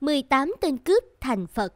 18 tên cướp thành Phật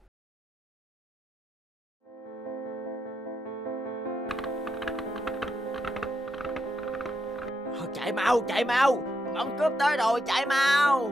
Chạy mau, chạy mau Bọn cướp tới rồi, chạy mau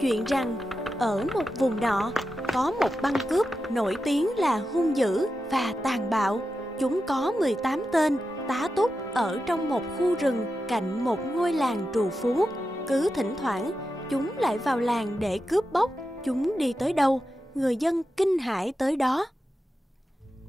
Chuyện rằng ở một vùng nọ có một băng cướp nổi tiếng là hung dữ và tàn bạo. Chúng có 18 tên tá túc ở trong một khu rừng cạnh một ngôi làng trù phú. Cứ thỉnh thoảng chúng lại vào làng để cướp bóc. Chúng đi tới đâu, người dân kinh hãi tới đó.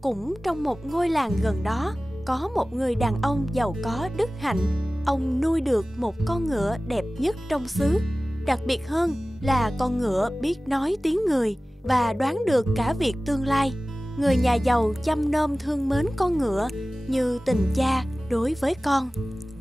Cũng trong một ngôi làng gần đó, có một người đàn ông giàu có đức hạnh. Ông nuôi được một con ngựa đẹp nhất trong xứ. Đặc biệt hơn là con ngựa biết nói tiếng người và đoán được cả việc tương lai. Người nhà giàu chăm nom thương mến con ngựa như tình cha đối với con.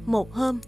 Một hôm,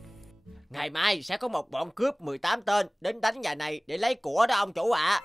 Ngày mai sẽ có một bọn cướp 18 tên đến đánh nhà này để lấy của đó ông chủ ạ.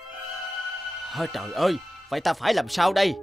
à, trời ơi, vậy ta phải làm sao đây?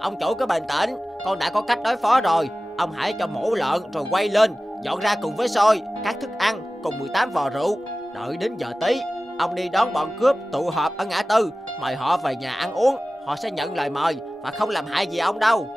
Ông chủ cứ bình tĩnh, con đã có cách đối phó rồi. Ông hãy cho mổ lợn rồi quay lên, dọn ra cùng với xôi, các thức ăn cùng 18 vò rượu. Đợi đến giờ tí, ông đi đón bọn cướp tụ họp ở ngã tư, mời họ về nhà ăn uống. Họ sẽ nhận lời mời và không làm hại gì ông đâu.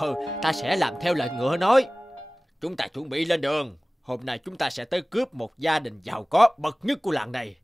Ờ, ta sẽ làm theo lời ngựa nói. Chúng ta chuẩn bị lên đường. Hôm nay chúng ta sẽ tới cướp một gia đình giàu có bậc nhất của làng này.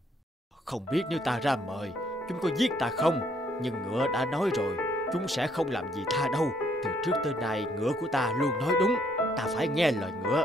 Không biết nếu ta ra mời, chúng có giết ta không? Nhưng ngựa đã nói rồi, chúng sẽ không làm gì ta đâu. Từ trước tới nay, ngựa của ta luôn nói đúng. Ta phải nghe lời ngựa.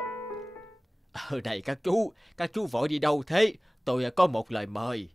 Ờ, Ở đây các chú, các chú vội đi đâu thế? Tôi có một lời mời.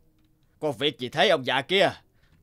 Có việc gì thế ông già kia?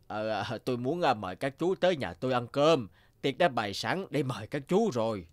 Ờ, ờ tôi muốn ờ, mời các chú tới nhà tôi ăn cơm. Tiệc đã bày sẵn để mời các chú rồi.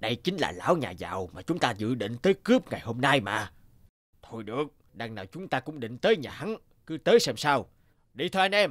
Đây chính là lão nhà giàu mà chúng ta dự định tới cướp ngày hôm nay mà. Thôi được, đằng nào chúng ta cũng định tới nhà hắn. Cứ tới xem sao. Đi thôi anh em.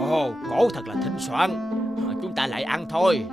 Ồ, oh, cổ thật là thịnh soạn. À, chúng ta lại ăn thôi.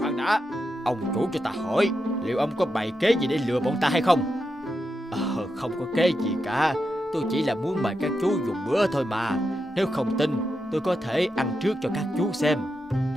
Khoan đã, ông chủ cho ta hỏi, liệu ông có bày kế gì để lừa bọn ta hay không? Ờ, không có kế gì cả. Tôi chỉ là muốn mời các chú dùng bữa thôi mà. Nếu không tin, tôi có thể ăn trước cho các chú xem.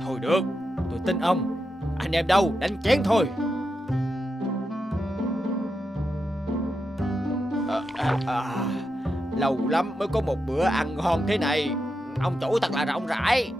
Thôi được, tôi tin ông. Anh em đâu, đánh chén thôi. À, à, à, lâu lắm mới có một bữa ăn ngon thế này. Ông chủ thật là rộng rãi.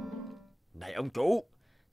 Này ông chủ,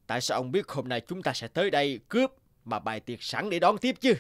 tại sao ông biết hôm nay chúng ta sẽ tới đây cướp mà bài tiệc sẵn để đón tiếp chứ?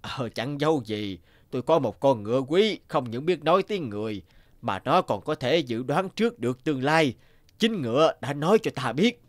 Ờ, chẳng dâu gì, tôi có một con ngựa quý không những biết nói tiếng người mà nó còn có thể dự đoán trước được tương lai. Chính ngựa đã nói cho ta biết.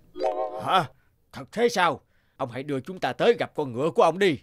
Hả? Thật thế sao? Ông hãy đưa chúng ta tới gặp con ngựa của ông đi.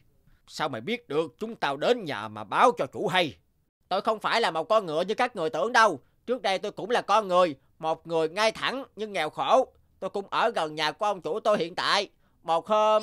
Sao mày biết được chúng tao đến nhà mà báo cho chủ hay? Tôi không phải là một con ngựa như các người tưởng đâu. Trước đây tôi cũng là con người, một người ngay thẳng nhưng nghèo khổ. Tôi cũng ở gần nhà của ông chủ tôi hiện tại. Một hôm...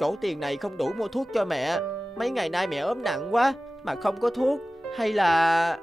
Chỗ tiền này không đủ mua thuốc cho mẹ. Mấy ngày nay mẹ ốm nặng quá Mà không có thuốc. Hay là...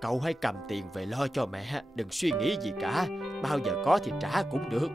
Cậu hãy cầm tiền về lo cho mẹ, Đừng suy nghĩ gì cả. Bao giờ có thì trả cũng được.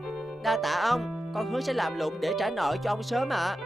Đa tạ ông. Con hứa sẽ làm lụng để trả nợ cho ông sớm ạ. À.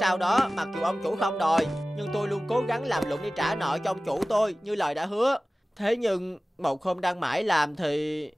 Sau đó, mặc dù ông chủ không đòi, Nhưng tôi luôn cố gắng làm lụng để trả nợ cho ông chủ tôi, Như lời đã hứa. Thế nhưng, một hôm đang mãi làm thì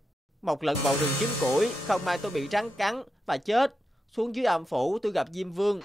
Một lần vào rừng kiếm củi, Không may tôi bị rắn cắn và chết xuống dưới âm phủ tôi gặp Diêm Vương.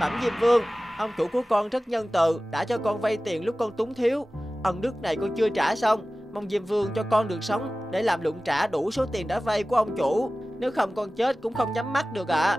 Bẩm Diêm Vương Ông chủ của con rất nhân từ Đã cho con vay tiền lúc con túng thiếu. Ân đức này con chưa trả xong Mong Diêm Vương cho con được sống Để làm lụng trả đủ số tiền đã vay của ông chủ. Nếu không con chết cũng không nhắm mắt được ạ. À.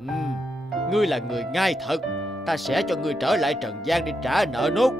ừ, Ngươi là người ngay thật. Ta sẽ cho ngươi trở lại Trần gian để trả nợ nốt.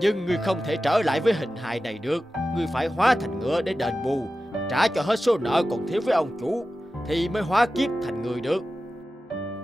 Nhưng ngươi không thể trở lại với hình hài này được. Ngươi phải hóa thành ngựa để đền bù Trả cho hết số nợ còn thiếu với ông chủ thì mới hóa kiếp thành người được.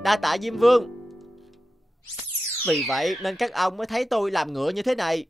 Đa tạ Diêm Vương. Vì vậy nên các ông mới thấy tôi làm ngựa như thế này.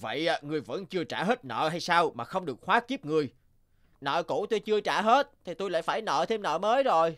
Vậy à, người vẫn chưa trả hết nợ hay sao mà không được hóa kiếp người? Nợ cũ tôi chưa trả hết thì tôi lại phải nợ thêm nợ mới rồi.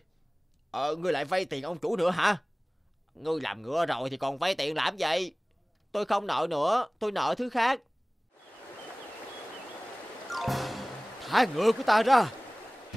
Ờ, ngươi lại vay tiền ông chủ nữa hả? Ngươi làm ngựa rồi thì còn vay tiền làm gì? Tôi không nợ nữa, tôi nợ thứ khác. Thả ngựa của ta ra.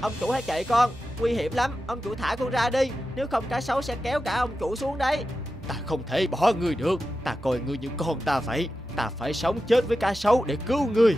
Ông chủ hãy kệ con Nguy hiểm lắm Ông chủ thả con ra đi Nếu không cá sấu sẽ kéo cả ông chủ xuống đấy. Ta không thể bỏ ngươi được Ta coi ngươi như con ta vậy Ta phải sống chết với cá sấu để cứu ngươi.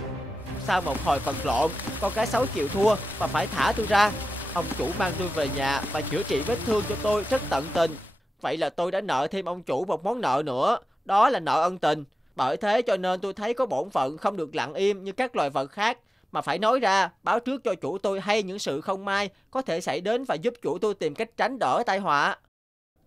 Sau một hồi vật lộn Con cá sấu chịu thua Và phải thả tôi ra. Ông chủ mang tôi về nhà Và chữa trị vết thương cho tôi rất tận tình. Vậy là tôi đã nợ thêm ông chủ một món nợ nữa Đó là nợ ân tình. Bởi thế cho nên tôi thấy có bổn phận không được lặng im như các loài vật khác mà phải nói ra, báo trước cho chủ tôi hay những sự không may Có thể xảy đến và giúp chủ tôi tìm cách tránh đỡ tai họa.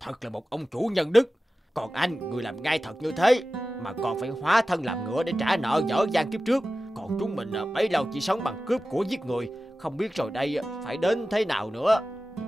Thật là một ông chủ nhân đức. Còn anh, người làm ngay thật như thế, Mà còn phải hóa thân làm ngựa để trả nợ dở gian kiếp trước. Còn chúng mình à, bấy lâu chỉ sống bằng cướp của giết người. Không biết rồi đây à, phải đến thế nào nữa.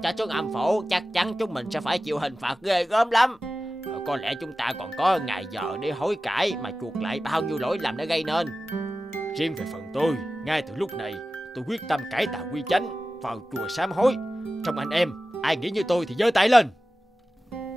Cha chú âm phổ, chắc chắn chúng mình sẽ phải chịu hình phạt ghê gớm lắm. Ờ, có lẽ chúng ta còn có ngày giờ để hối cải Mà chuộc lại bao nhiêu lỗi lầm đã gây nên. Riêng về phần tôi, Ngay từ lúc này, tôi quyết tâm cải tạo quy chánh Vào chùa sám hối. Trong anh em, ai nghĩ như tôi thì giơ tay lên.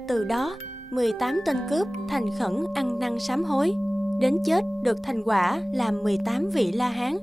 Từ đó 18 tên cướp thành khẩn ăn năn sám hối. Đến chết được thành quả là 18 vị La Hán.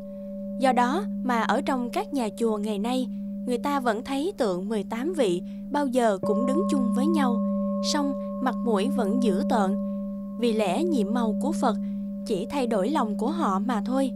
Do đó mà ở trong các nhà chùa ngày nay, Người ta vẫn thấy tượng 18 vị bao giờ cũng đứng chung với nhau. Song mặt mũi vẫn dữ tợn. Vì lẽ nhiệm màu của Phật, chỉ thay đổi lòng của họ mà thôi.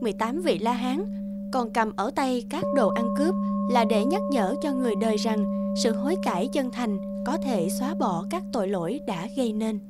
18 vị La Hán còn cầm ở tay các đồ ăn cướp là để nhắc nhở cho người đời rằng sự hối cải chân thành có thể xóa bỏ các tội lỗi đã gây nên.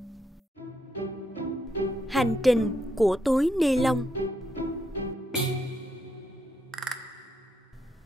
Hành trình của túi ni lông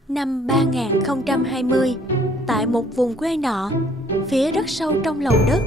Năm 3020, tại một vùng quê nọ, phía rất sâu trong lòng đất,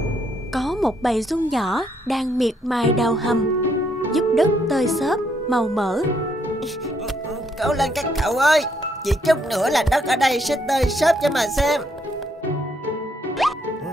có một bầy run nhỏ đang miệt mài đào hầm, giúp đất tơi xốp, màu mỡ. Cố lên các cậu ơi, chỉ chút nữa là đất ở đây sẽ tơi xốp cho mà xem.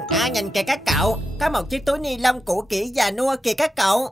À nhìn kìa các cậu, có một chiếc túi ni lông cũ kỹ già nua kìa các cậu.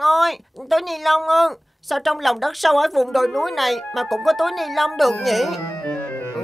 Ôi, túi ni lông ư? Sao trong lòng đất sâu ở vùng đồi núi này mà cũng có túi ni lông được nhỉ?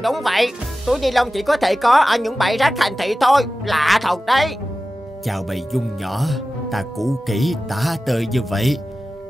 Đúng vậy, túi ni lông chỉ có thể có ở những bãi rác thành thị thôi Lạ thật đấy Chào bầy dung nhỏ Ta cũ kỹ tả tơi như vậy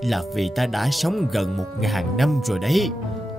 Là vì ta đã sống gần một ngàn năm rồi đấy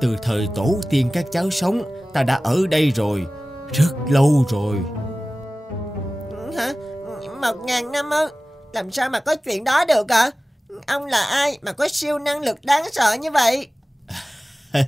Từ thời tổ tiên các cháu sống Ta đã ở đây rồi Rất lâu rồi Hả? Một ngàn năm ư? Làm sao mà có chuyện đó được ạ? À? Ông là ai mà có siêu năng lực đáng sợ như vậy?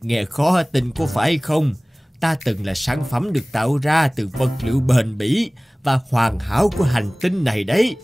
Nghe khó tin có phải không? Ta từng là sản phẩm được tạo ra từ vật liệu bền bỉ và hoàn hảo của hành tinh này đấy.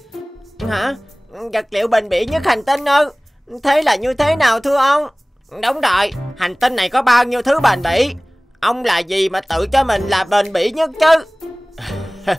Hả? Vật liệu bền bỉ nhất hành tinh ư? Thế là như thế nào thưa ông? Đúng rồi, hành tinh này có bao nhiêu thứ bền bỉ? Ông là gì mà tự cho mình là bền bỉ nhất chứ?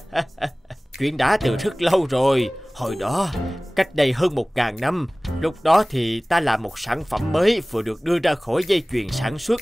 Chuyện đã từ rất lâu rồi Hồi đó, cách đây hơn một ngàn năm Lúc đó thì ta là một sản phẩm mới vừa được đưa ra khỏi dây chuyền sản xuất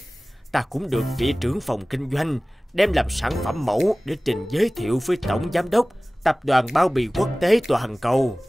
Ta cũng được vị trưởng phòng kinh doanh đem làm sản phẩm mẫu để trình giới thiệu với tổng giám đốc tập đoàn bao bì quốc tế toàn cầu.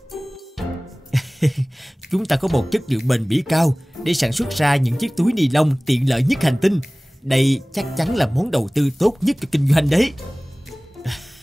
Chúng ta có một chất liệu bền bỉ cao để sản xuất ra những chiếc túi ni lông tiện lợi nhất hành tinh. Đây chắc chắn là món đầu tư tốt nhất cho kinh doanh đấy.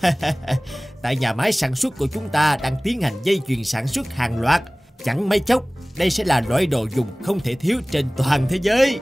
Tại nhà máy sản xuất của chúng ta đang tiến hành dây chuyền sản xuất hàng loạt. Chẳng mấy chốc, đây sẽ là loại đồ dùng không thể thiếu trên toàn thế giới.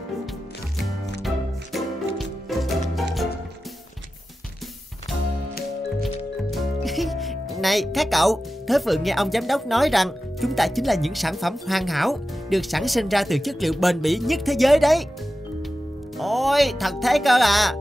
Này các cậu, Thế vừa nghe ông giám đốc nói rằng chúng ta chính là những sản phẩm hoàn hảo, được sản sinh ra từ chất liệu bền bỉ nhất thế giới đấy. Ôi, thật thế cơ à.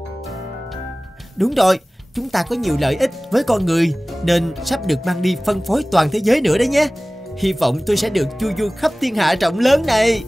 Đúng rồi, chúng ta có nhiều lợi ích với con người nên sắp được mang đi phân phối toàn thế giới nữa đấy nhé. Hy vọng tôi sẽ được chu du khắp thiên hạ rộng lớn này.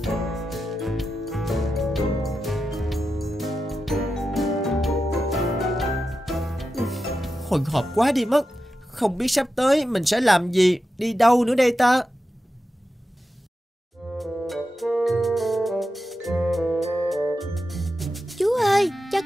Hồi hộp quá đi mất. Không biết sắp tới mình sẽ làm gì, đi đâu nữa đây ta?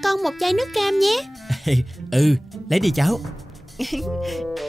Con một chai nước cam nhé. ừ, lấy đi cháu.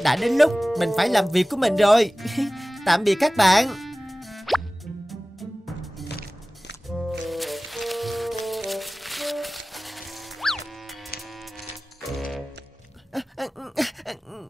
Đã đến lúc mình phải làm việc của mình rồi. Tạm biệt các bạn.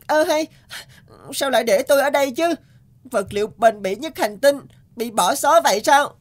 Ơ hay Sao lại để tôi ở đây chứ Vật liệu bền bỉ nhất hành tinh Bị bỏ xó vậy sao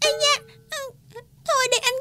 Ê nha Thôi đi anh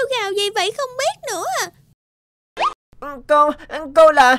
Kêu gào gì vậy không biết nữa à Cô, cô là...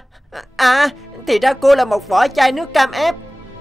À, thì ra cô là một vỏ chai nước cam ép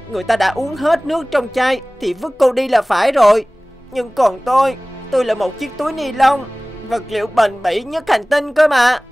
người ta đã uống hết nước trong chai thì vứt cô đi là phải rồi. Nhưng còn tôi, tôi là một chiếc túi ni lông, vật liệu bền bỉ nhất hành tinh cơ mà.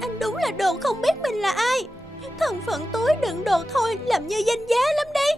Anh đúng là đồ không biết mình là ai Thân phận túi đựng đồ thôi Làm như danh giá lắm đấy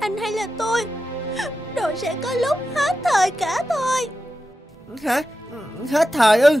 Anh hay là tôi Đồ sẽ có lúc hết thời cả thôi Hả? Hết thời ư?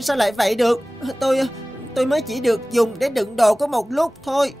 Sao lại vậy được? Tôi tôi mới chỉ được dùng để đựng đồ có một lúc thôi.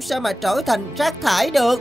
Sao mà trở thành rác thải được?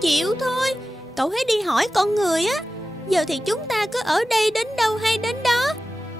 Chịu thôi Cậu hãy đi hỏi con người á Giờ thì chúng ta cứ ở đây đến đâu hay đến đó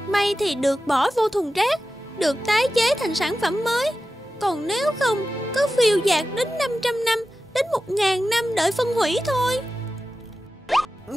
May thì được bỏ vô thùng rác Được tái chế thành sản phẩm mới Còn nếu không Cứ phiêu dạt đến 500 năm Đến 1.000 năm đợi phân hủy thôi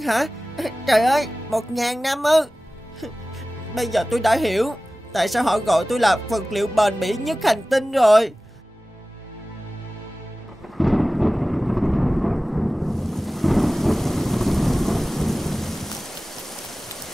Hả? Trời ơi, một ngàn năm ư? Bây giờ tôi đã hiểu tại sao họ gọi tôi là vật liệu bền bỉ nhất hành tinh rồi.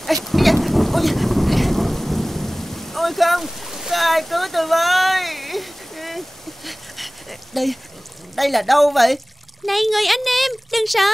Ê, da, Ôi, không, có ai cứu tôi với. Đây, đây là đâu vậy? Này người anh em, đừng sợ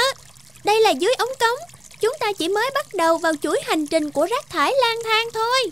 Đây là dưới ống cống Chúng ta chỉ mới bắt đầu vào chuỗi hành trình của rác thải lang thang thôi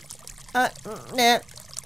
À, nè,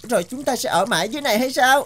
rồi chúng ta sẽ ở mãi dưới này hay sao?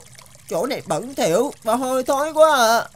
Chỗ này bẩn thỉu và hôi thối quá à.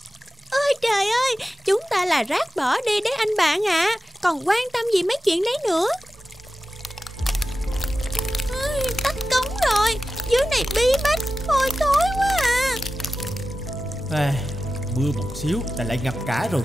Ôi trời ơi, chúng ta là rác bỏ đi đấy anh bạn ạ à. Còn quan tâm gì mấy chuyện đấy nữa Ôi, Tắt cống rồi, dưới này bí bách, hôi thối quá à À, mưa một xíu là lại ngập cả rồi.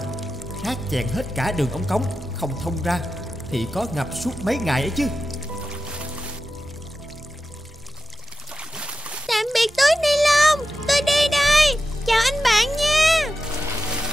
Khát chèn hết cả đường ống cống, không thông ra thì có ngập suốt mấy ngày ấy chứ. Tạm biệt túi ni lông, tôi đi đây Chào anh bạn nha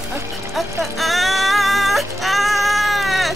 À, à, à, à.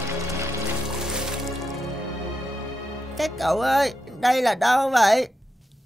Các cậu ơi, đây là đâu vậy?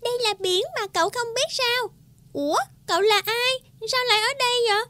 Đây là biển mà cậu không biết sao Ủa, cậu là ai? Sao lại ở đây vậy?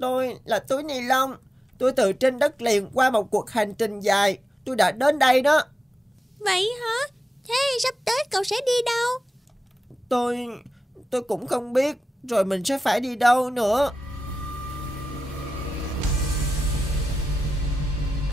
Tôi là túi ni lông. Tôi từ trên đất liền qua một cuộc hành trình dài. Tôi đã đến đây đó. Vậy hả? Thế sắp tới cậu sẽ đi đâu? Tôi... tôi cũng không biết. Rồi mình sẽ phải đi đâu nữa.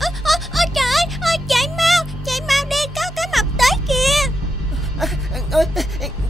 Ơ, ơ, ơ trời ơi, ơ, chạy mau, chạy mau đi, có cái mập tới kìa À, ôi,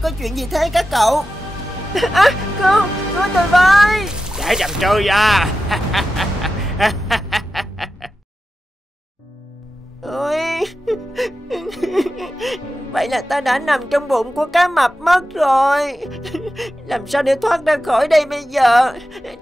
có chuyện gì thế các cậu? À, cứu, cứu tôi với. Chạy đằng trời à Ôi Vậy là ta đã nằm trong bụng của cá mập mất rồi Làm sao để thoát ra khỏi đây bây giờ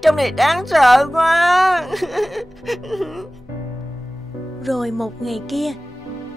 Trong này đáng sợ quá Rồi một ngày kia,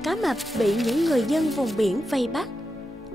cá mập bị những người dân vùng biển vây bắt.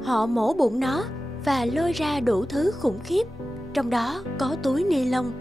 Họ mổ bụng nó và lôi ra đủ thứ khủng khiếp, trong đó có túi ni lông.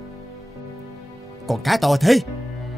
Con cá to thế.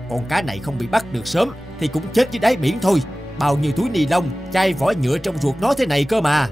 Con cá này không bị bắt được sớm Thì cũng chết dưới đáy biển thôi. Bao nhiêu túi ni lông, Chai vỏ nhựa trong ruột nó thế này cơ mà.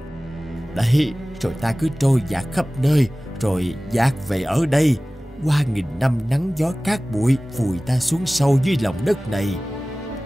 Đấy, Rồi ta cứ trôi dạt khắp nơi, Rồi dạt về ở đây. Qua nghìn năm nắng gió cát bụi, Vùi ta xuống sâu dưới lòng đất này.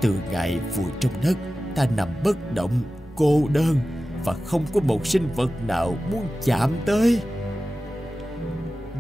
Từ ngày vùi trong đất, Ta nằm bất động, Cô đơn, Và không có một sinh vật nào muốn chạm tới.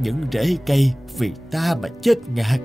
Những rễ cây vì ta mà chết ngạt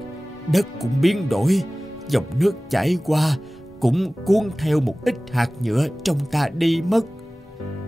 đất cũng biến đổi dòng nước chảy qua cũng cuốn theo một ít hạt nhựa trong ta đi mất.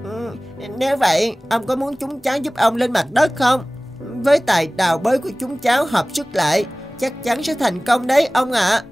Ừ, nếu vậy ông có muốn chúng cháu giúp ông lên mặt đất không? Với tài đào bới của chúng cháu hợp sức lại chắc chắn sẽ thành công đấy ông ạ.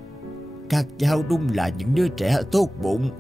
Các cháu đúng là những đứa trẻ tốt bụng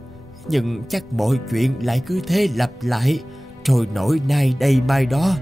nhưng chắc mọi chuyện lại cứ thế lặp lại. Rồi nổi nay đây mai đó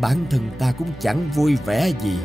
bản thân ta cũng chẳng vui vẻ gì.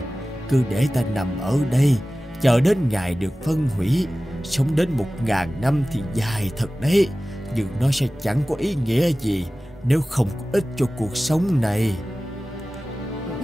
Cứ để ta nằm ở đây chờ đến ngày được phân hủy sống đến một ngàn năm thì dài thật đấy. Nhưng nó sẽ chẳng có ý nghĩa gì nếu không có ích cho cuộc sống này.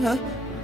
Hả?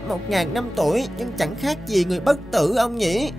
Một ngàn năm tuổi nhưng chẳng khác gì người bất tử ông nhỉ?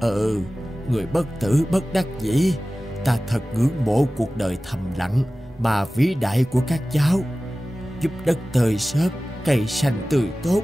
Ừ người bất tử bất đắc dĩ. Ta thật ngưỡng mộ cuộc đời thầm lặng mà vĩ đại của các cháu. Giúp đất tơi xốp cây xanh tươi tốt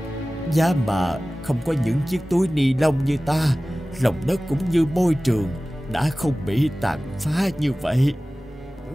giá mà không có những chiếc túi ni lông như ta lòng đất cũng như môi trường đã không bị tàn phá như vậy.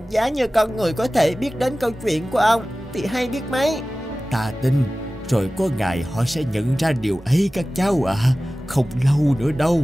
Giá như con người có thể biết đến câu chuyện của ông thì hay biết mấy. Ta tin rồi có ngày họ sẽ nhận ra điều ấy các cháu ạ. Không lâu nữa đâu.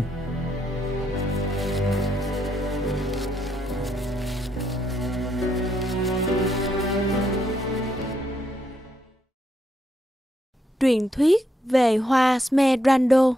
Truyền thuyết về hoa Smeraldo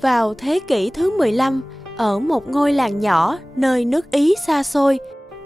Vào thế kỷ thứ 15, ở một ngôi làng nhỏ nơi nước Ý xa xôi,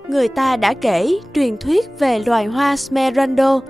người ta đã kể truyền thuyết về loài hoa Smeraldo,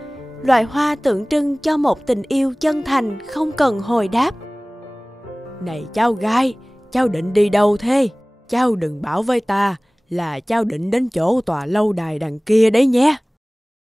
loài hoa tượng trưng cho một tình yêu chân thành không cần hồi đáp. Này cháu gái, cháu định đi đâu thế? Cháu đừng bảo với ta là cháu định đến chỗ tòa lâu đài đằng kia đấy nhé.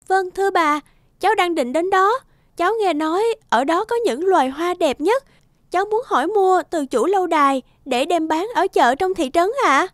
Vâng thưa bà, cháu đang định đến đó. Cháu nghe nói ở đó có những loài hoa đẹp nhất. Cháu muốn hỏi mua từ chủ lâu đài để đem bán ở chợ trong thị trấn ạ. À?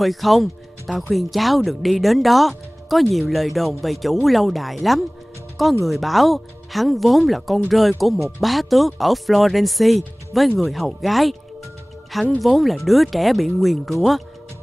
Ôi không, tao khuyên cháu đừng đi đến đó. Có nhiều lời đồn về chủ lâu đài lắm. Có người bảo hắn vốn là con rơi của một bá tước ở Florence với người hầu gái. Hắn vốn là đứa trẻ bị nguyền rủa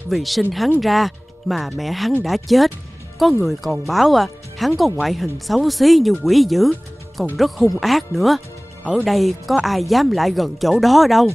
vì sinh hắn ra mà mẹ hắn đã chết. Có người còn báo à, hắn có ngoại hình xấu xí như quỷ dữ, còn rất hung ác nữa. Ở đây có ai dám lại gần chỗ đó đâu.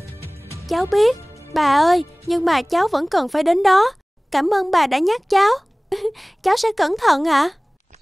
Cháu biết, bà ơi, nhưng mà cháu vẫn cần phải đến đó. Cảm ơn bà đã nhắc cháu. cháu sẽ cẩn thận ạ. À?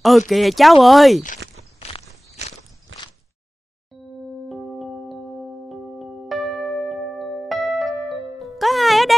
Ơ kìa cháu ơi,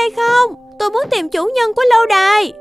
đây không? Tôi muốn tìm chủ nhân của lâu đài.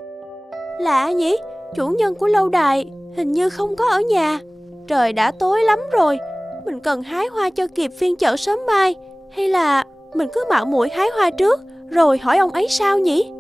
Lạ nhỉ? Chủ nhân của lâu đài hình như không có ở nhà. Trời đã tối lắm rồi. Mình cần hái hoa cho kịp phiên chợ sớm mai. Hay là mình cứ mạo muội hái hoa trước rồi hỏi ông ấy sao nhỉ?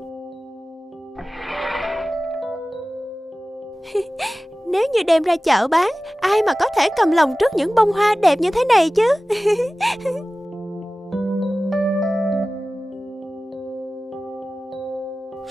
Nếu như đem ra chợ bán, ai mà có thể cầm lòng trước những bông hoa đẹp như thế này chứ?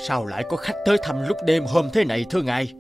Sao lại có khách tới thăm lúc đêm hôm thế này thưa ngài?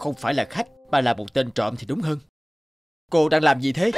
Không phải là khách mà là một tên trộm thì đúng hơn. Cô đang làm gì thế?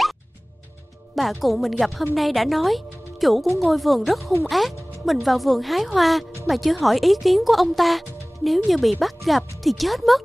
Bà cụ mình gặp hôm nay đã nói Chủ của ngôi vườn rất hung ác Mình vào vườn hái hoa mà chưa hỏi ý kiến của ông ta. Nếu như bị bắt gặp thì chết mất.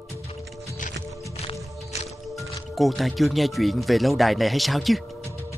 Cô ta chưa nghe chuyện về lâu đài này hay sao chứ?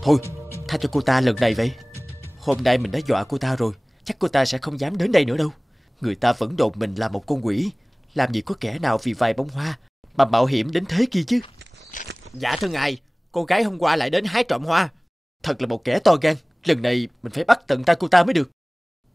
Thôi tha cho cô ta lần này vậy. Hôm nay mình đã dọa cô ta rồi Chắc cô ta sẽ không dám đến đây nữa đâu. Người ta vẫn đồn mình là một con quỷ Làm gì có kẻ nào vì vài bông hoa Mà mạo hiểm đến thế kia chứ? Dạ thưa ngài Cô gái hôm qua lại đến hái trộm hoa. Thật là một kẻ to gan Lần này mình phải bắt tận tay cô ta mới được.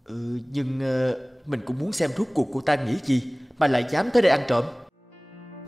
Ừ nhưng uh, Mình cũng muốn xem rốt cuộc cô ta nghĩ gì Mà lại dám tới đây ăn trộm.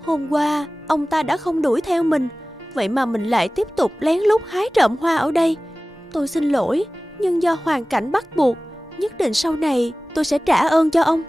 Hôm qua ông ta đã không đuổi theo mình. Vậy mà mình lại tiếp tục lén lút hái trộm hoa ở đây. Tôi xin lỗi Nhưng do hoàn cảnh bắt buộc Nhất định sau này tôi sẽ trả ơn cho ông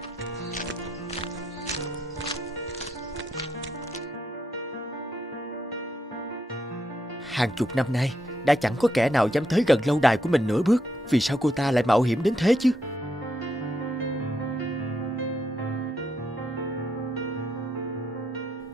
Hàng chục năm nay Đã chẳng có kẻ nào dám tới gần lâu đài của mình nửa bước. Vì sao cô ta lại mạo hiểm đến thế chứ?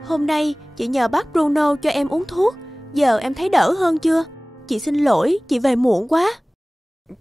Hôm nay chị nhờ bác Bruno cho em uống thuốc. Giờ em thấy đỡ hơn chưa? Chị xin lỗi chị về muộn quá.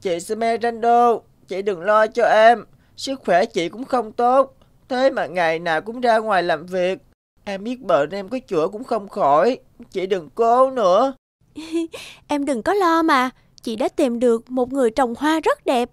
Chị Smeraldo Chị đừng lo cho em. Sức khỏe chị cũng không tốt. Thế mà ngày nào cũng ra ngoài làm việc. Em biết bệnh em có chữa cũng không khỏi. Chị đừng cố nữa Em đừng có lo mà Chị đã tìm được một người trồng hoa rất đẹp.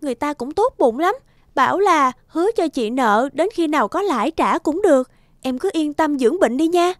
Người ta cũng tốt bụng lắm Bảo là hứa cho chị nợ Đến khi nào có lãi trả cũng được. Em cứ yên tâm dưỡng bệnh đi nha.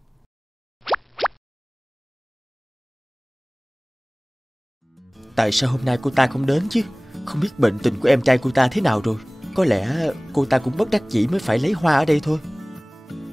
Tại sao hôm nay cô ta không đến chứ? Không biết bệnh tình của em trai cô ta thế nào rồi. Có lẽ cô ta cũng bất đắc dĩ mới phải lấy hoa ở đây thôi.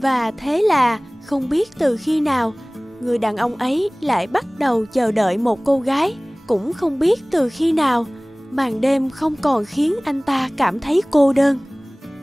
Và thế là không biết từ khi nào Người đàn ông ấy lại bắt đầu chờ đợi một cô gái Cũng không biết từ khi nào Màn đêm không còn khiến anh ta cảm thấy cô đơn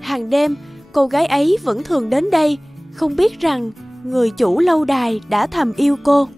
Hàng đêm cô gái ấy vẫn thường đến đây Không biết rằng người chủ lâu đài đã thầm yêu cô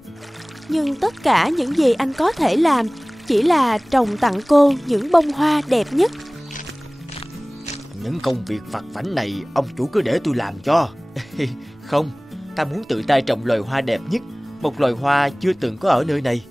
Nhưng tất cả những gì anh có thể làm chỉ là trồng tặng cô những bông hoa đẹp nhất. Những công việc vặt vảnh này ông chủ cứ để tôi làm cho. Không, ta muốn tự tay trồng loài hoa đẹp nhất, một loài hoa chưa từng có ở nơi này.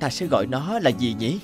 Ta sẽ gọi nó là gì nhỉ?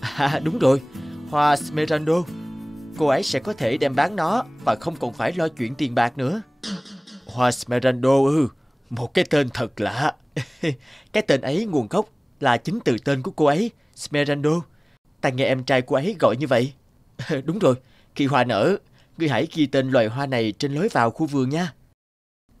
À đúng rồi, hoa Smeraldo. Cô ấy sẽ có thể đem bán nó và không còn phải lo chuyện tiền bạc nữa. Hoa Smeraldo ư, một cái tên thật lạ. cái tên ấy nguồn gốc là chính từ tên của cô ấy Smeraldo. Ta nghe em trai cô ấy gọi như vậy. Đúng rồi, khi hoa nở, ngươi hãy ghi tên loài hoa này trên lối vào khu vườn nha.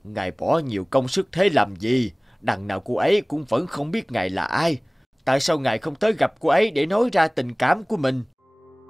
Ngài bỏ nhiều công sức thế làm gì? Đằng nào cô ấy cũng vẫn không biết ngài là ai. Tại sao ngài không tới gặp cô ấy để nói ra tình cảm của mình?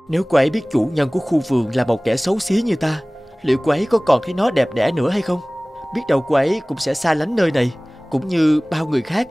Nếu cô ấy biết chủ nhân của khu vườn là một kẻ xấu xí như ta, liệu cô ấy có còn thấy nó đẹp đẽ nữa hay không? Biết đâu cô ấy cũng sẽ xa lánh nơi này, cũng như bao người khác.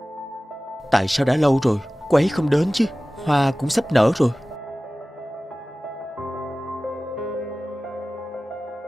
Tại sao đã lâu rồi, cô ấy không đến chứ? Hoa cũng sắp nở rồi.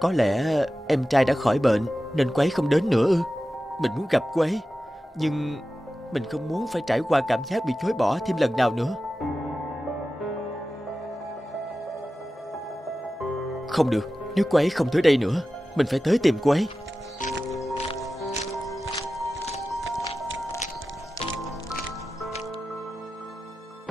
Có lẽ em trai đã khỏi bệnh nên cô ấy không đến nữa ư. Mình muốn gặp cô ấy, nhưng mình không muốn phải trải qua cảm giác bị chối bỏ thêm lần nào nữa. Không được, nếu cô ấy không tới đây nữa, mình phải tới tìm cô ấy.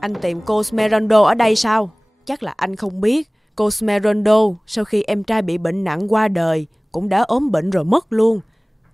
Anh tìm cô Smeraldo ở đây sao? Chắc là anh không biết. Cô Smeraldo sau khi em trai bị bệnh nặng qua đời cũng đã ốm bệnh rồi mất luôn.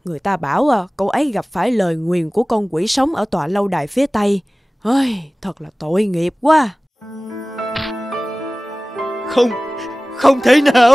Người ta bảo à, cô ấy gặp phải lời nguyền của con quỷ sống ở tọa lâu đài phía Tây. Ôi, thật là tội nghiệp quá. Không, không thể nào.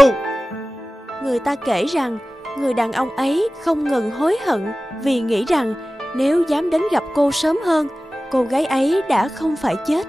Người ta kể rằng người đàn ông ấy không ngừng hối hận vì nghĩ rằng nếu dám đến gặp cô sớm hơn, cô gái ấy đã không phải chết.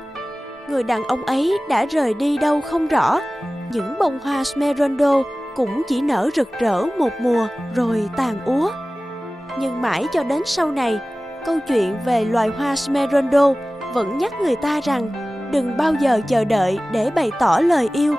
Người đàn ông ấy đã rời đi đâu không rõ. Những bông hoa Smeraldo cũng chỉ nở rực rỡ một mùa rồi tàn úa. Nhưng mãi cho đến sau này, câu chuyện về loài hoa Smeraldo vẫn nhắc người ta rằng đừng bao giờ chờ đợi để bày tỏ lời yêu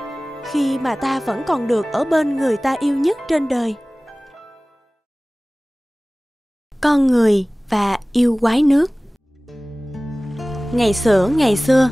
khi mà ta vẫn còn được ở bên người ta yêu nhất trên đời. Con người và yêu quái nước Ngày xưa ngày xưa,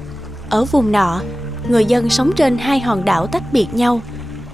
ở vùng nọ, người dân sống trên hai hòn đảo tách biệt nhau.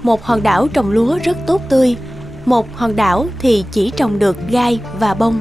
Một hòn đảo trồng lúa rất tốt tươi, một hòn đảo thì chỉ trồng được gai và bông.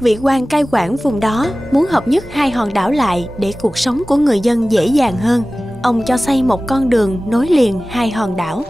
Vị quan cai quản vùng đó muốn hợp nhất hai hòn đảo lại để cuộc sống của người dân dễ dàng hơn. Ông cho xây một con đường nối liền hai hòn đảo.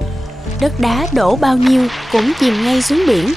Đất đá đổ bao nhiêu cũng chìm ngay xuống biển.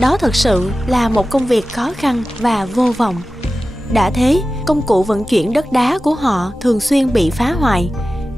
Đó thật sự là một công việc khó khăn và vô vọng. Đã thế, công cụ vận chuyển đất đá của họ thường xuyên bị phá hoại.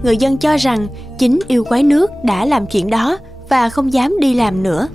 Người dân cho rằng chính yêu quái nước đã làm chuyện đó và không dám đi làm nữa.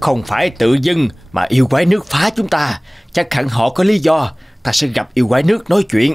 Không phải tự dưng mà yêu quái nước phá chúng ta. Chắc hẳn họ có lý do. Ta sẽ gặp yêu quái nước nói chuyện.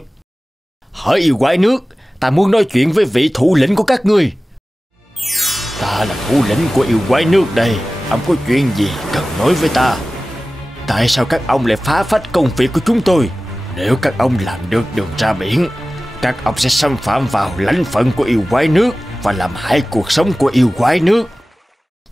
Hỏi yêu quái nước, ta muốn nói chuyện với vị thủ lĩnh của các ngươi. Ta là thủ lĩnh của yêu quái nước đây. Ông có chuyện gì cần nói với ta? Tại sao các ông lại phá phách công việc của chúng tôi? Nếu các ông làm được đường ra biển, các ông sẽ xâm phạm vào lãnh phận của yêu quái nước và làm hại cuộc sống của yêu quái nước.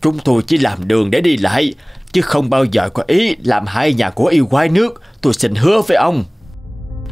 Chúng tôi chỉ làm đường để đi lại, chứ không bao giờ có ý làm hại nhà của yêu quái nước. Tôi xin hứa với ông.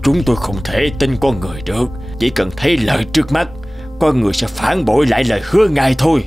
Chúng tôi không thể tin con người được, chỉ cần thấy lợi trước mắt, con người sẽ phản bội lại lời hứa ngay thôi.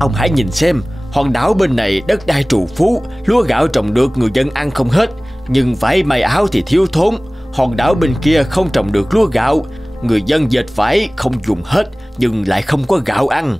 Ông hãy nhìn xem, hòn đảo bên này đất đai trù phú, lúa gạo trồng được người dân ăn không hết, nhưng vải may áo thì thiếu thốn. Hòn đảo bên kia không trồng được lúa gạo, người dân dệt vải không dùng hết nhưng lại không có gạo ăn.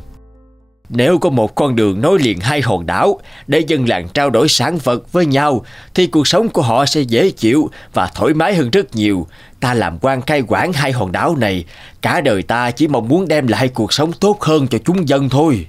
Nếu có một con đường nối liền hai hòn đảo để dân làng trao đổi sản vật với nhau thì cuộc sống của họ sẽ dễ chịu và thoải mái hơn rất nhiều. Ta làm quan cai quản hai hòn đảo này, cả đời ta chỉ mong muốn đem lại cuộc sống tốt hơn cho chúng dân thôi.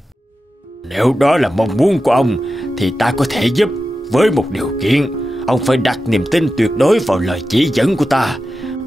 Nếu đó là mong muốn của ông thì ta có thể giúp với một điều kiện. Ông phải đặt niềm tin tuyệt đối vào lời chỉ dẫn của ta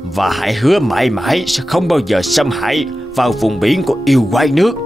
và hãy hứa mãi mãi sẽ không bao giờ xâm hại vào vùng biển của yêu quái nước.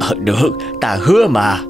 Ờ, được, ta hứa mà.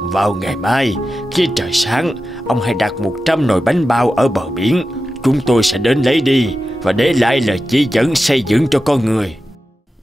Vào ngày mai, khi trời sáng, ông hãy đặt 100 nồi bánh bao ở bờ biển. Chúng tôi sẽ đến lấy đi và để lại lời chỉ dẫn xây dựng cho con người.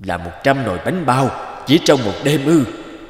Là 100 nồi bánh bao chỉ trong một đêm ư.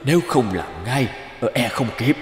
Nếu không làm ngay, ở e không kịp.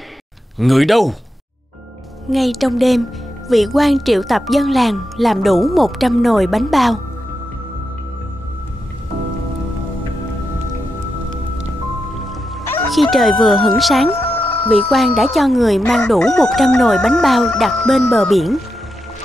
Người đâu? Ngay trong đêm, vị quan triệu tập dân làng làm đủ 100 nồi bánh bao. Khi trời vừa hửng sáng, vị quan đã cho người mang đủ 100 nồi bánh bao đặt bên bờ biển.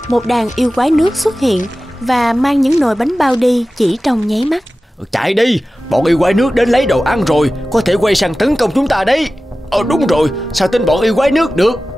Một đàn yêu quái nước xuất hiện và mang những nồi bánh bao đi chỉ trong nháy mắt. Chạy đi, bọn yêu quái nước đến lấy đồ ăn rồi, có thể quay sang tấn công chúng ta đấy. Ờ đúng rồi, sao tin bọn yêu quái nước được?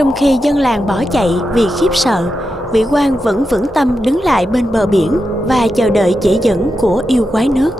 Trong khi dân làng bỏ chạy vì khiếp sợ, vị quan vẫn vững tâm đứng lại bên bờ biển và chờ đợi chỉ dẫn của yêu quái nước.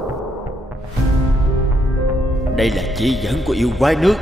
Đây là chỉ dẫn của yêu quái nước.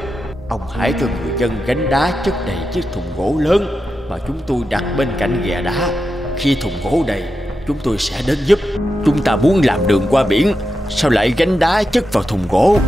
Ông hãy cho người dân gánh đá chất đầy chiếc thùng gỗ lớn Mà chúng tôi đặt bên cạnh ghè đá. Khi thùng gỗ đầy Chúng tôi sẽ đến giúp. Chúng ta muốn làm đường qua biển Sao lại gánh đá chất vào thùng gỗ?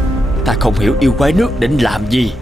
Ta không hiểu yêu quái nước định làm gì.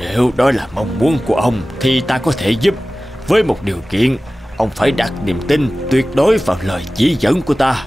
Nếu đó là mong muốn của ông, Thì ta có thể giúp. Với một điều kiện, Ông phải đặt niềm tin tuyệt đối vào lời chỉ dẫn của ta.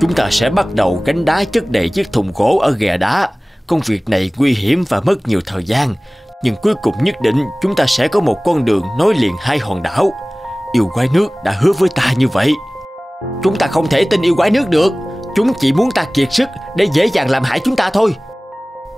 Chúng ta sẽ bắt đầu gánh đá chất đầy chiếc thùng gỗ ở ghè đá. Công việc này nguy hiểm và mất nhiều thời gian, Nhưng cuối cùng nhất định chúng ta sẽ có một con đường nối liền hai hòn đảo. Yêu quái nước đã hứa với ta như vậy. Chúng ta không thể tin yêu quái nước được. Chúng chỉ muốn ta kiệt sức để dễ dàng làm hại chúng ta thôi.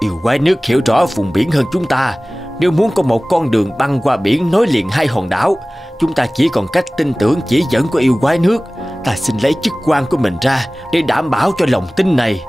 Yêu quái nước hiểu rõ vùng biển hơn chúng ta. Nếu muốn có một con đường băng qua biển nối liền hai hòn đảo Chúng ta chỉ còn cách tin tưởng chỉ dẫn của yêu quái nước. Ta xin lấy chức quan của mình ra Để đảm bảo cho lòng tin này.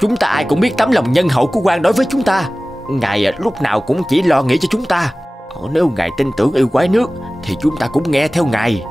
Chúng ta ai cũng biết tấm lòng nhân hậu của quan đối với chúng ta. Ngài à, lúc nào cũng chỉ lo nghĩ cho chúng ta. Ờ, nếu ngài tin tưởng yêu quái nước Thì chúng ta cũng nghe theo ngài.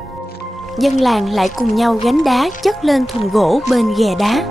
Dân làng lại cùng nhau gánh đá chất lên thùng gỗ bên ghè đá.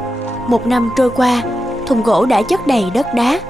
Một năm trôi qua, thùng gỗ đã chất đầy đất đá,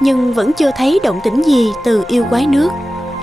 nhưng vẫn chưa thấy động tĩnh gì từ yêu quái nước.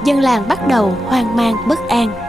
Dân làng bắt đầu hoang mang bất an.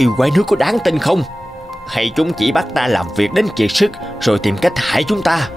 Yêu quái nước có đáng tin không Hay chúng chỉ bắt ta làm việc đến kiệt sức Rồi tìm cách hại chúng ta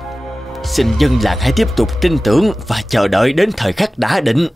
Xin dân làng hãy tiếp tục tin tưởng Và chờ đợi đến thời khắc đã định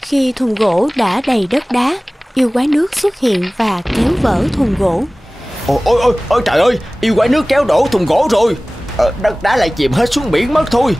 Khi thùng gỗ đã đầy đất đá, yêu quái nước xuất hiện và kéo vỡ thùng gỗ. Ôi ôi ôi, ôi trời ơi Yêu quái nước kéo đổ thùng gỗ rồi ờ, Đất đá lại chìm hết xuống biển mất thôi.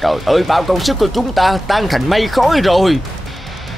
Trời ơi bao công sức của chúng ta tan thành mây khói rồi.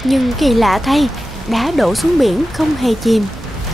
Nhưng kỳ lạ thay, đá đổ xuống biển không hề chìm.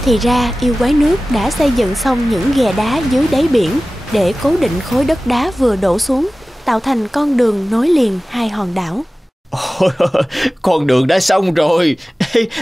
Thì ra yêu quái nước đã xây dựng xong những ghè đá dưới đáy biển để cố định khối đất đá vừa đổ xuống, tạo thành con đường nối liền hai hòn đảo. Ôi, Con đường đã xong rồi.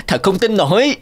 Thật không tin nổi.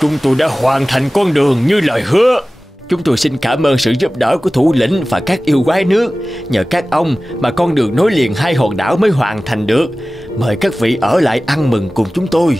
Chúng tôi đã hoàn thành con đường như lời hứa Chúng tôi xin cảm ơn sự giúp đỡ của thủ lĩnh và các yêu quái nước. Nhờ các ông mà con đường nối liền hai hòn đảo mới hoàn thành được. Mời các vị ở lại ăn mừng cùng chúng tôi.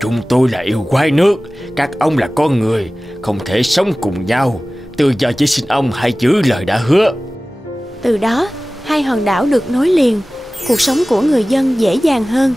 Chúng tôi là yêu quái nước Các ông là con người Không thể sống cùng nhau. Từ giờ chỉ xin ông hãy giữ lời đã hứa. Từ đó, hai hòn đảo được nối liền, cuộc sống của người dân dễ dàng hơn.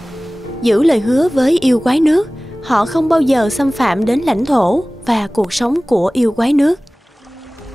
Giữ lời hứa với yêu quái nước, họ không bao giờ xâm phạm đến lãnh thổ và cuộc sống của yêu quái nước.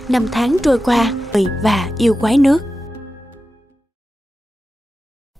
Năm tháng trôi qua, người và yêu quái nước.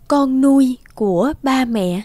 Con nuôi của ba mẹ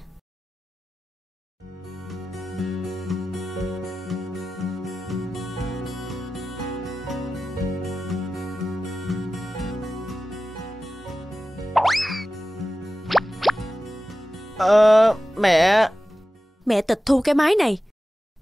Ờ mẹ Mẹ tịch thu cái máy này.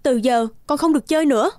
Từ giờ con không được chơi nữa.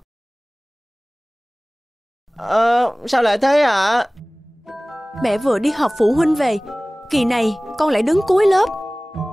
Ờ sao lại thế ạ Mẹ vừa đi họp phụ huynh về. Kỳ này con lại đứng cuối lớp.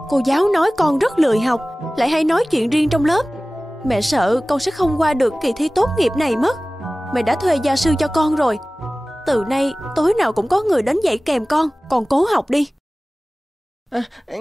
Cô giáo nói con rất lười học, lại hay nói chuyện riêng trong lớp. Mẹ sợ con sẽ không qua được kỳ thi tốt nghiệp này mất. Mẹ đã thuê gia sư cho con rồi. Từ nay tối nào cũng có người đến dạy kèm con, còn cố học đi.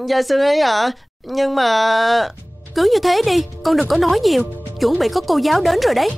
Gia sư ấy ạ Nhưng mà Cứ như thế đi, con đừng có nói nhiều. Chuẩn bị có cô giáo đến rồi đấy.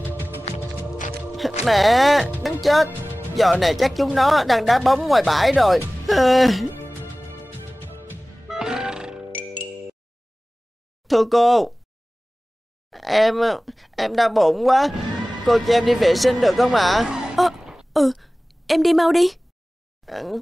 Mẹ Đáng chết Giờ này chắc chúng nó đang đá bóng ngoài bãi rồi Ờ. Thưa cô Em Em đau bụng quá Cô cho em đi vệ sinh được không ạ Ừ, em đi mau đi.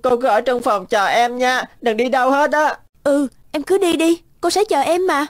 Cô cứ ở trong phòng chờ em nha Đừng đi đâu hết á Ừ, em cứ đi đi, cô sẽ chờ em mà.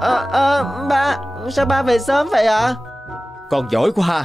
Ờ ờ ba Sao ba về sớm vậy ạ? Con giỏi quá ha.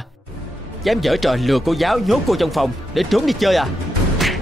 Dám dở trò lừa cô giáo nhốt cô trong phòng Để trốn đi chơi à?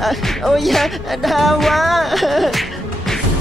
À, Ôi da đau quá.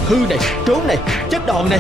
Hư này, trốn này, chết đòn này.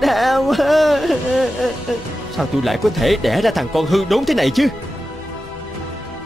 Đau quá. Sao tôi lại có thể đẻ ra thằng con hư đốn thế này chứ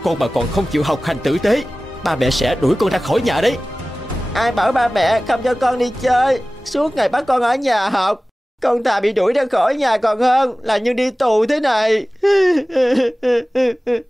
Con mà còn không chịu học hành tử tế Ba mẹ sẽ đuổi con ra khỏi nhà đấy Ai bảo ba mẹ không cho con đi chơi Suốt ngày bắt con ở nhà học Con thà bị đuổi ra khỏi nhà còn hơn là như đi tù thế này.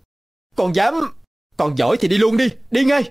Còn dám Còn giỏi thì đi luôn đi Đi ngay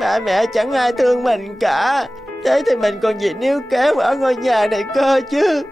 Ba mẹ chẳng ai thương mình cả. Thế thì mình còn gì níu kéo ở ngôi nhà này cơ chứ.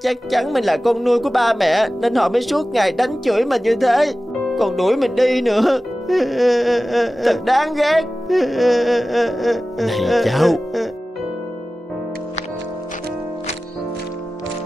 Chắc chắn mình là con nuôi của ba mẹ Nên họ mới suốt ngày đánh chửi mình như thế. Còn đuổi mình đi nữa. Thật đáng ghét. Này cháu.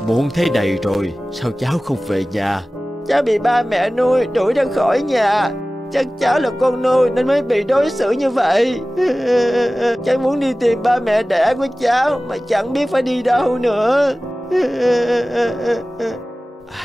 Muộn thế này rồi Sao cháu không về nhà? Cháu bị ba mẹ nuôi đuổi ra khỏi nhà Chắc cháu là con nuôi nên mới bị đối xử như vậy. Cháu muốn đi tìm ba mẹ đẻ của cháu Mà chẳng biết phải đi đâu nữa.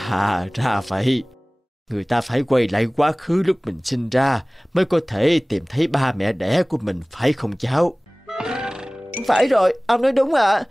À ra vậy. Người ta phải quay lại quá khứ lúc mình sinh ra Mới có thể tìm thấy ba mẹ đẻ của mình phải không cháu? Phải rồi, ông nói đúng ạ.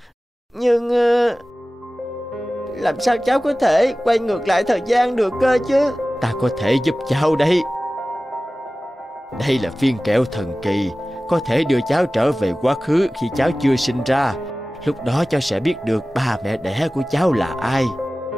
Nhưng... ờ, Làm sao cháu có thể quay ngược lại thời gian được cơ chứ? Ta có thể giúp cháu đấy đây là viên kẹo thần kỳ Có thể đưa cháu trở về quá khứ khi cháu chưa sinh ra Lúc đó cháu sẽ biết được ba mẹ đẻ của cháu là ai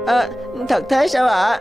À, thật thế sao ạ?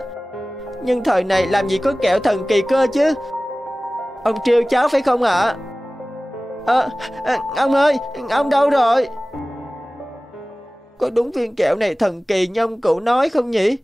Nhưng thời này làm gì có kẹo thần kỳ cơ chứ? Ông trêu cháu phải không ạ? À, à ông ơi, ông đâu rồi? Có đúng viên kẹo này thần kỳ như ông cụ nói không nhỉ?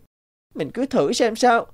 Mình cứ thử xem sao.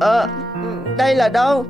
Ờ, đây là đâu?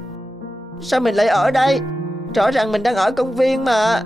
Sao mình lại ở đây? Rõ ràng mình đang ở công viên mà.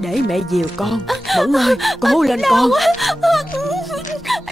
Để mẹ dìu con Mẫn ơi cố lên con.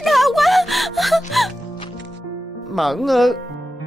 Đau quá. Mẫn ư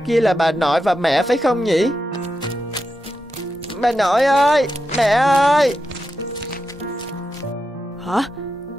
Kia là bà nội và mẹ phải không nhỉ? Bà nội ơi Mẹ ơi. Hả?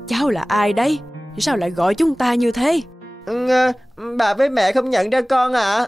Cháu là ai đây Sao lại gọi chúng ta như thế? Ừ, ờ, Bà với mẹ không nhận ra con ạ.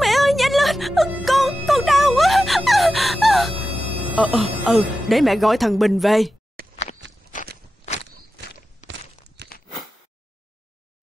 Mẹ ơi nhanh lên! Con, con đau quá! Ờ ờ ờ Để mẹ gọi thằng Bình về.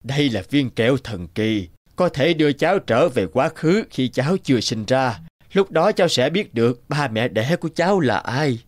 Đây là viên kẹo thần kỳ. Có thể đưa cháu trở về quá khứ khi cháu chưa sinh ra. Lúc đó cháu sẽ biết được ba mẹ đẻ của cháu là ai.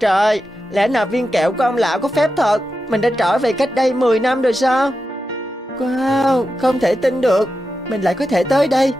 Trời Lẽ nào viên kẹo của ông lão có phép thật Mình đã trở về cách đây 10 năm rồi sao? Wow, Không thể tin được. Mình lại có thể tới đây.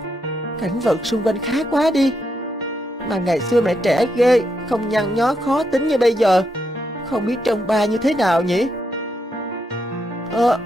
Cảnh vật xung quanh khá quá đi. Mà ngày xưa mẹ trẻ ghê, Không nhăn nhó khó tính như bây giờ. Không biết trông ba như thế nào nhỉ? Ờ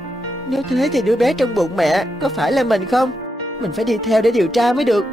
Nếu thế thì đứa bé trong bụng mẹ Có phải là mình không? Mình phải đi theo để điều tra mới được.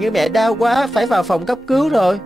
Hình như mẹ đau quá Phải vào phòng cấp cứu rồi.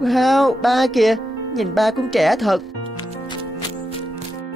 Wow, ba kìa Nhìn ba cũng trẻ thật.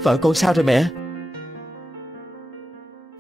Vợ con sao rồi mẹ?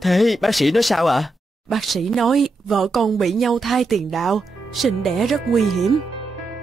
Thế bác sĩ nói sao ạ? Bác sĩ nói vợ con bị nhau thai tiền đạo Sinh đẻ rất nguy hiểm.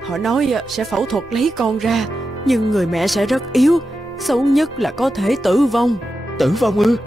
Họ nói à, sẽ phẫu thuật lấy con ra Nhưng người mẹ sẽ rất yếu Xấu nhất là có thể tử vong Tử vong ư?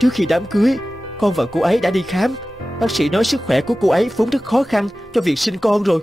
Trước khi đám cưới Con và cô ấy đã đi khám. Bác sĩ nói sức khỏe của cô ấy vốn rất khó khăn Cho việc sinh con rồi.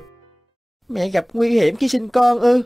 Mẹ gặp nguy hiểm khi sinh con ư?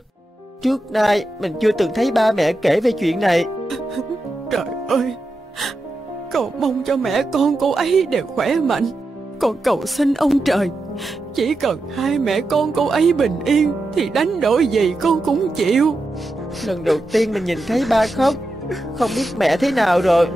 Trước nay mình chưa từng thấy ba mẹ kể về chuyện này. Trời ơi! Con mong cho mẹ con cô ấy đều khỏe mạnh. Con cầu xin ông trời Chỉ cần hai mẹ con cô ấy bình yên Thì đánh đổi gì con cũng chịu. Lần đầu tiên mình nhìn thấy ba khóc Không biết mẹ thế nào rồi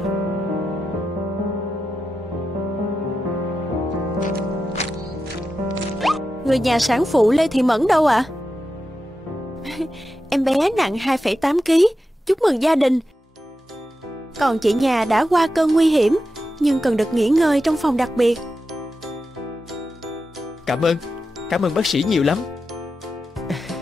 Người nhà sản phụ Lê Thị Mẫn đâu ạ? em bé nặng 2,8 kg. Chúc mừng gia đình. Còn chị nhà đã qua cơn nguy hiểm nhưng cần được nghỉ ngơi trong phòng đặc biệt. Cảm ơn Cảm ơn bác sĩ nhiều lắm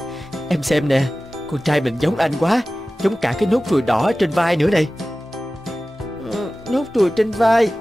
Em xem nè Con trai mình giống anh quá Giống cả cái nốt ruồi đỏ trên vai nữa này. Ừ, nốt ruồi trên vai.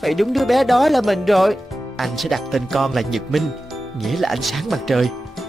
Vậy đúng đứa bé đó là mình rồi. Anh sẽ đặt tên con là Nhật Minh Nghĩa là ánh sáng mặt trời.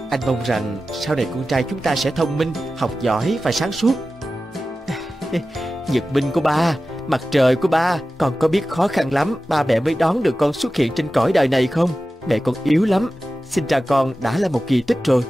Anh mong rằng sau này con trai chúng ta sẽ thông minh Học giỏi và sáng suốt. Nhật Minh của ba Mặt trời của ba Con có biết khó khăn lắm Ba mẹ mới đón được con xuất hiện trên cõi đời này không? Mẹ con yếu lắm Sinh ra con đã là một kỳ tích rồi.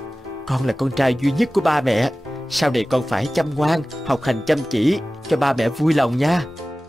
Con là con trai duy nhất của ba mẹ Sau này con phải chăm ngoan Học hành chăm chỉ Cho ba mẹ vui lòng nha?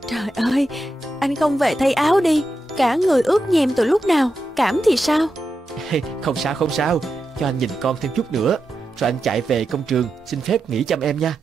Trời ơi, anh không về thay áo đi. Cả người ướt nhèm từ lúc nào Cảm thì sao? Không sao không sao. Cho anh nhìn con thêm chút nữa. Rồi anh chạy về công trường Xin phép nghỉ chăm em nha.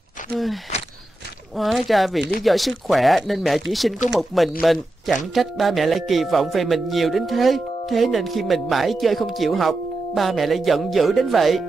Hóa ra vì lý do sức khỏe Nên mẹ chỉ sinh có một mình mình. Chẳng trách ba mẹ lại kỳ vọng về mình nhiều đến thế. Thế nên khi mình mãi chơi không chịu học Ba mẹ lại giận dữ đến vậy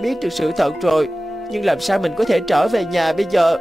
Biết được sự thật rồi Nhưng làm sao mình có thể trở về nhà bây giờ?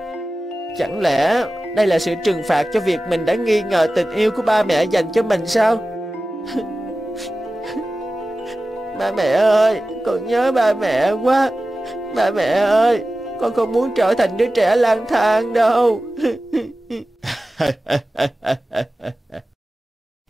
Chẳng lẽ đây là sự trừng phạt cho việc mình đã nghi ngờ tình yêu của ba mẹ dành cho mình sao? Ba mẹ ơi Con nhớ ba mẹ quá. Ba mẹ ơi Con không muốn trở thành đứa trẻ lang thang đâu.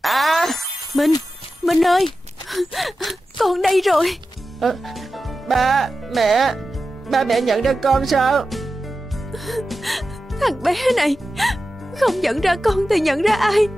À! Minh, Minh ơi Con đây rồi Ba Mẹ. Ba mẹ nhận ra con sao? Thằng bé này Không nhận ra con thì nhận ra ai?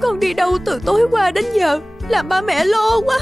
Con đi đâu từ tối qua đến giờ Làm ba mẹ lo quá.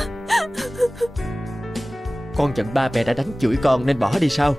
Con giận ba mẹ đã đánh chửi con nên bỏ đi sao?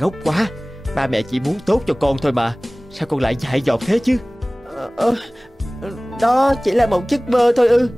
Ngốc quá. Ba mẹ chỉ muốn tốt cho con thôi mà. Sao con lại dại dột thế chứ? Ờ, Đó chỉ là một giấc mơ thôi ư.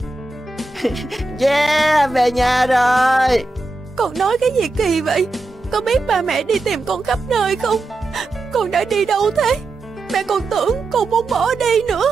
Yeah Về nhà rồi Con nói cái gì kỳ vậy? Có biết ba mẹ đi tìm con khắp nơi không? Con đã đi đâu thế? Mẹ còn tưởng con muốn bỏ đi nữa.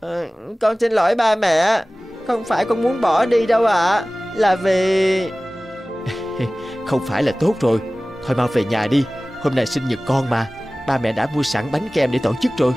Ờ, Con xin lỗi ba mẹ. Không phải con muốn bỏ đi đâu ạ. À. Là vì Không phải là tốt rồi. Thôi mau về nhà đi. Hôm nay sinh nhật con mà. Ba mẹ đã mua sẵn bánh kem để tổ chức rồi.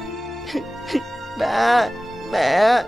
Ba Mẹ.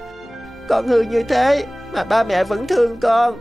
Con hư như thế Mà ba mẹ vẫn thương con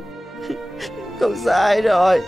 Con sai rồi.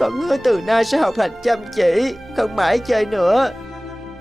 Con hứa từ nay sẽ học hành chăm chỉ Không mãi chơi nữa.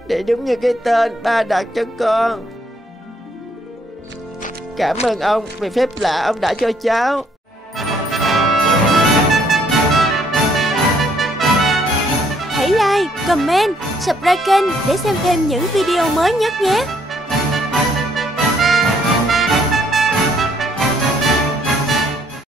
Để đúng như cái tên ba đặt cho con. Cảm ơn ông vì phép lạ ông đã cho cháu. Hãy like, comment, subscribe kênh để xem thêm những video mới nhất nhé.